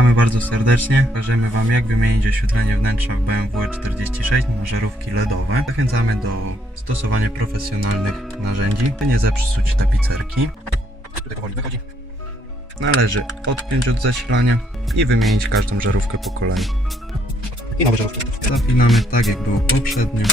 Witamy bardzo serdecznie. Pokażemy Wam jak wymienić oświetlenie wnętrza w BMW 46 na żarówki LEDowe. Zachęcamy do stosowania profesjonalnych narzędzi, by nie zepsuć tapicerki. Wychodzi. Należy odpiąć od zasilania i wymienić każdą żarówkę po kolei. I nowe żarówki. Zapinamy tak jak było poprzednio.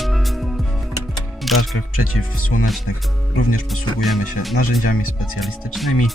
W daszkach przeciwsłonecznych również posługujemy się narzędziami specjalistycznymi.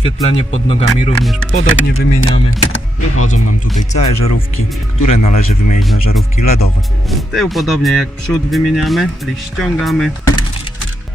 Oświetlenie pod nogami również podobnie wymieniamy. Wychodzą nam tutaj całe żarówki, które należy wymienić na żarówki LEDowe. Tył podobnie jak przód wymieniamy, czyli ściągamy.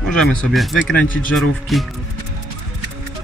Możemy sobie wykręcić żarówki.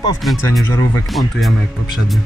Po wkręceniu żarówek montujemy jak poprzednio.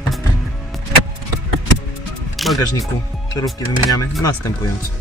W bagażniku żarówki wymieniamy następująco.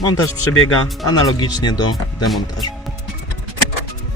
Montaż przebiega analogicznie do demontażu.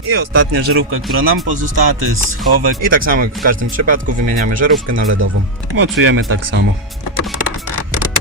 I ostatnia żarówka, która nam pozostała, to jest schowek. I tak samo jak w każdym przypadku wymieniamy żarówkę na LEDową. Mocujemy tak samo.